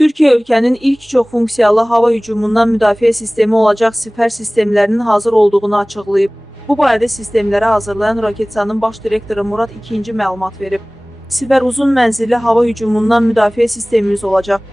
Türkiyə ölkənin ilk çox funksiyalı hava hücumundan müdafiə sistemi olacaq sipər sistemlərinin hazır olduğunu açıqlayıb. Bu barədə sistemləri hazırlayan Raketsanın baş direktoru Murad İkinci məlumat verib. Siber uzun mənzilli hava hücumundan müdafiə sistemimiz olacaq.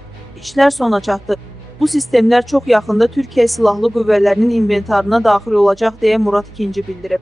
İşlər sona çatdı. Bu sistemlər çox yaxında Türkiyə Silahlı Qüvvələrinin inventarına daxil olacaq deyə Murad İkinci bildirib.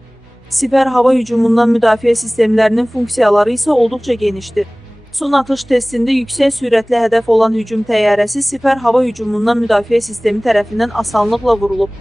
Siber hava hücumundan müdafiə sistemlərinin funksiyaları isə olduqca genişdir. Son atış testində yüksək sürətli hədəf olan hücum təyyarəsi Siper hava hücumundan müdafiə sistemi tərəfindən asanlıqla vurulub.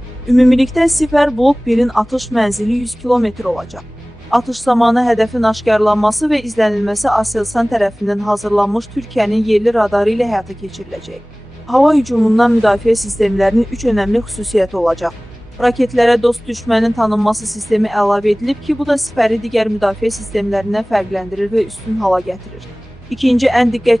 Ümumilikdə Siper Blok 1-in atış mənzili 100 km olacaq. Atış zamanı hədəfin aşkarlanması və izlənilməsi Aselsan tərəfindən hazırlanmış Türkiyənin yerli radarı ilə həyata keçiriləcək. Hava hücumundan müdafiə sistemlərinin üç önəmli xüsusiyyəti olacaq. Raketlərə dost düşmənin tanınması sistemi əlavə edilib ki, bu da sipəri digər müdafiə sistemlərindən fərqləndirir və üstün hala gətirir. İkinci ən diqqət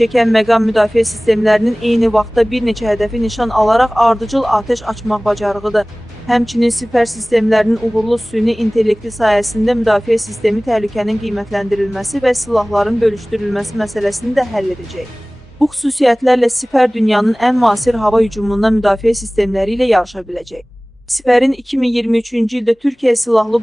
çəkən məqam müdafiə sistemlərinin eyni vaxtda bir neçə hədəfi nişan alaraq ardıcıl atəş açmaq bacarığıdır. Həmçinin sipər sistemlərinin uğurlu süni intellekti sayəsində müdafiə sistemi təhlükənin qiymətləndirilməsi və silahların bölüşdürülməsi məsələsini də həll edəcək. Bu xüsusiyyətlərlə sipər dünyanın ən müasir hava hücumundan müdafiə sistemləri ilə yarışa biləcək. Siperin 2023-cü ildə Türkiyə Silahlı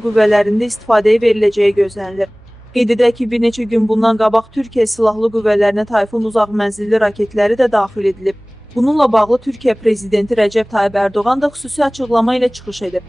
Qüvvələrində istifadəyə veriləcəyi gözlənilir. Qeyd edək ki, bir neçə gün bundan qabaq Türkiyə Silahlı Qüvvələrinə Tayfun uzaq mənzilli raketləri də daxil edilib. Bununla bağlı Türkiyə Prezidenti Rəcəb Tayyib Ərdoğan da xüsusi açıqlama ilə çıxış edib.